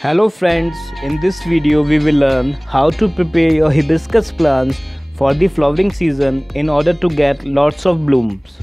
Hello friends, in this video we will learn how to prepare your hibiscus plants for the flowering season in order to get lots of blooms.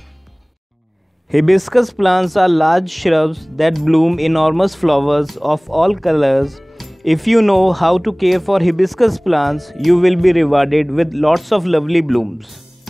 Hibiscus plants are large shrubs that bloom enormous flowers of all colors. If you know how to care for hibiscus plants, you will be rewarded with lots of lovely blooms.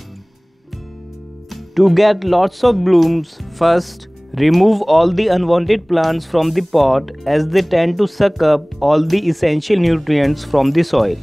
To get lots of blooms, first Remove all the unwanted plants from the pot as they tend to suck up all the essential nutrients from the soil.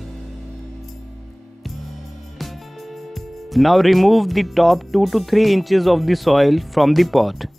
Now remove the top 2 to 3 inches of the soil from the pot.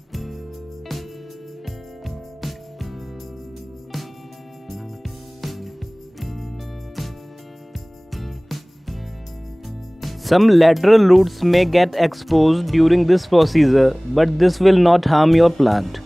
Some lateral roots may get exposed during this procedure, but this will not harm your plant.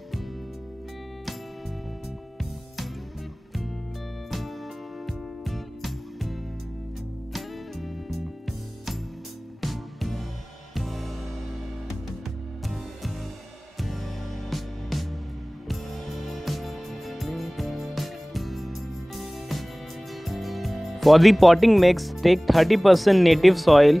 For the potting mix, take 30% native soil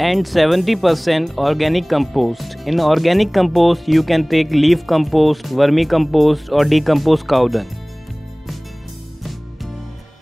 and 70% organic compost. In organic compost, you can take leaf compost, vermicompost, or decomposed cow dung.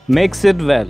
Mix it well.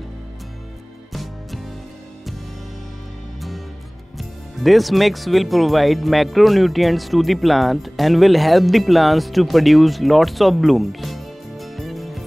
This mix will provide macronutrients to the plant and will help the plants to produce lots of blooms.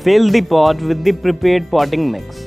Fill the pot with the prepared potting mix.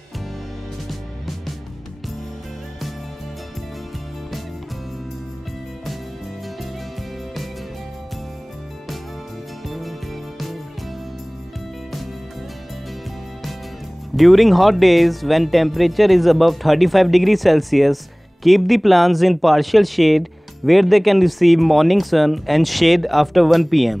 During hot days when temperature is above 35 degrees Celsius, keep the plants in partial shade where they can receive morning sun and shade after 1 pm.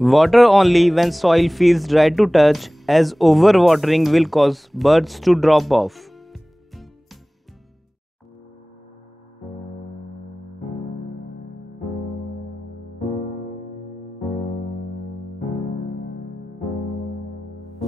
Water only when soil feels dry to touch as overwatering will cause buds to drop off.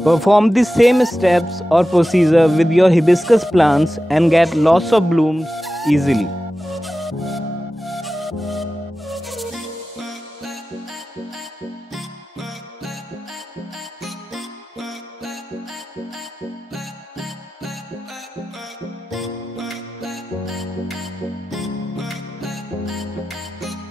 Perform the same steps or procedure with your hibiscus plants and get lots of blooms easily.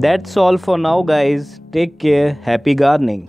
That's all for now guys. Take care. Happy gardening.